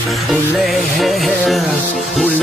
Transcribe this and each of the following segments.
Ole, ole,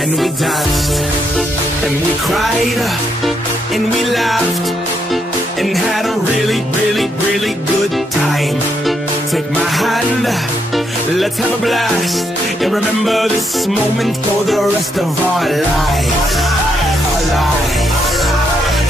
and we danced, and we cried, and we laughed, and had a really, really, really good time. Take my hand, let's have a blast, and remember this moment for the rest of our lives. Our lives, our lives.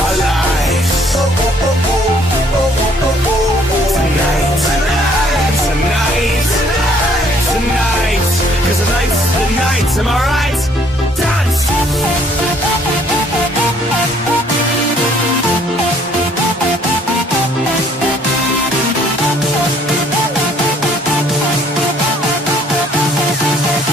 Our lives. The night, am I right? Dance!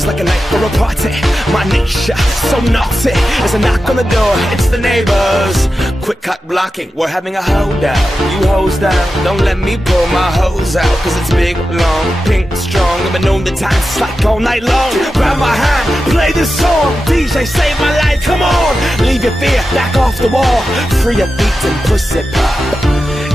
Feels like a night for a party. My niche, so naughty. There's a knock on the door, it's the neighbors. Quick cock blocking, we're having a holdout. You hose down, don't let me pull my hose out. Cause it's big, long, pink, strong. I've been known the time slack all night long. Grab my hand, play this song. DJ, save my life, come on. Leave your fear back off the wall. Free your beats and pussy pop.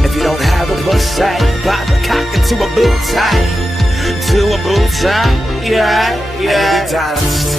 If you don't have a pussy, pop a cock into a boot tie. To a boot tie, yeah, yeah. And we danced,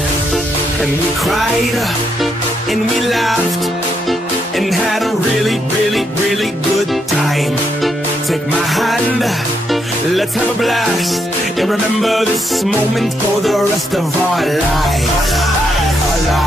and we cried, and we laughed, and had a really, really, really good time. Take my hand, let's have a blast, and remember this moment for the rest of our lives. Our lives. Our